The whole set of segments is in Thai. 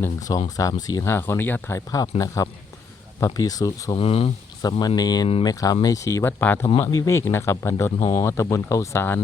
หนึ่งสองสามสี่ห้าขออนุญาตถ่ายภาพนะครับพระพิสุสงฆ์สมณีนแม่ค้าแม่ชีวัดป่าธรรมวิเวกนะครับบันดอนหอตำบลเข้าสาร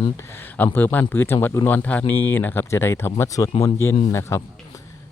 อำเภอบ้านพือจังหวัดอุดรธานีนะครับ จะได้ทำวัดสวดมนต์เย็นนะครับ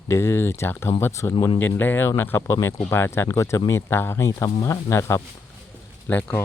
เด้อจากทำวัดสวดมนต์เย็นแล้วนะครับพ่อแม่ครูบาอาจารย์ก็จะเมตตาให้ธรรมะนะครับ และก็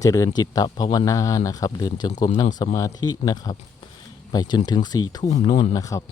เจริญจิตตภาวนานะครับ เดินจงกรมนั่งสมาธินะครับ ไปจนถึงสี่ทุ่มนู่นนะครับ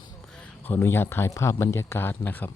ขออนุญาตถ่ายภาพบรรยากาศนะครับ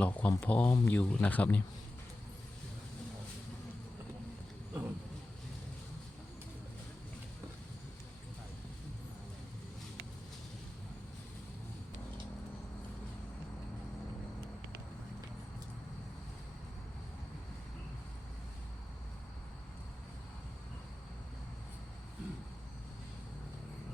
รอความพร้อมอยู่นะครับนี่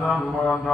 สัมพุทโธ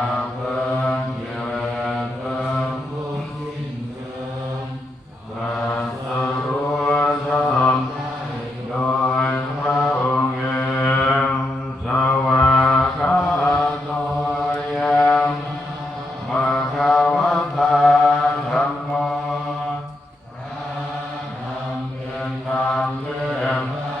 Yeah.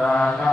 ตา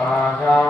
大家